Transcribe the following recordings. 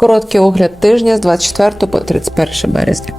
Короткий огляд тижня з 24 по 31 березня.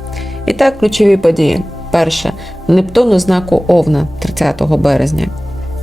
І так, ключові події. Перше. Нептун у знаку Овна 30 березня.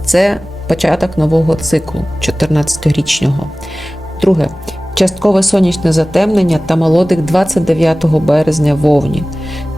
Це початок нового циклу 14-річного. Друге. Часткове сонячне затемнення та молодик 29 березня в Овні.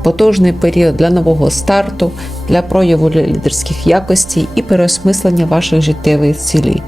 Потужний період для нового старту, для прояву лідерських якостей і переосмислення ваших життєвих цілей.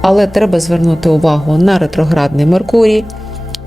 Але треба звернути увагу на ретроградний Меркурій,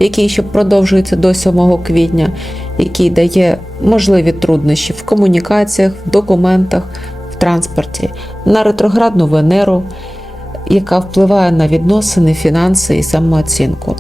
який ще продовжується до 7 квітня, який дає можливі труднощі в комунікаціях, в документах, в транспорті, на ретроградну Венеру, яка впливає на відносини, фінанси і самооцінку.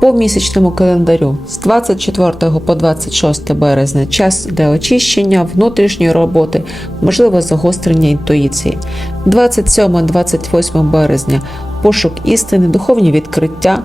По місячному календарю з 24 по 26 березня час для очищення, внутрішньої роботи, можливо загострення інтуїції. 27-28 березня пошук істини, духовні відкриття,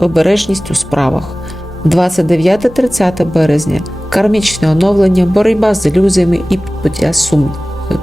обережність у справах. 29-30 березня кармічне оновлення, боротьба з ілюзіями і сум,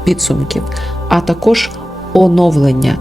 підсумків, а також оновлення.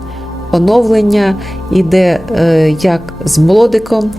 Оновлення йде е, як з молодиком,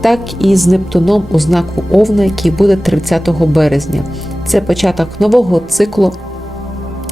так і з Нептуном у знаку Овна, який буде 30 березня. Це початок нового циклу.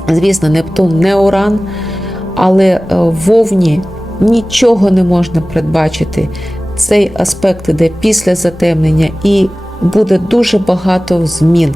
Звісно, Нептун не уран, але е, в Овні нічого не можна передбачити. Цей аспект іде після затемнення і буде дуже багато змін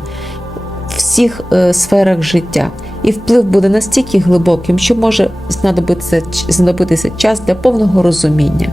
в всіх е, сферах життя. І вплив буде настільки глибоким, що може знадобитися, знадобитися час для повного розуміння.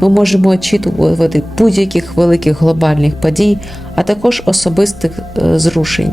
Ми можемо очікувати будь-яких великих глобальних подій, а також особистих е, зрушень,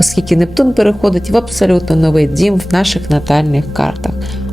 оскільки Нептун переходить в абсолютно новий дім в наших натальних картах.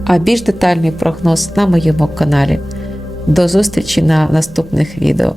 А більш детальний прогноз на моєму каналі. До зустрічі на наступних відео.